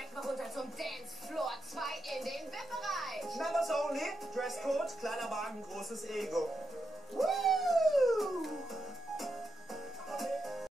direkt mal runter zum Dance Floor 2 in den VIP-Bereich. Members only, Dresscode, kleiner Wagen, großes Ego.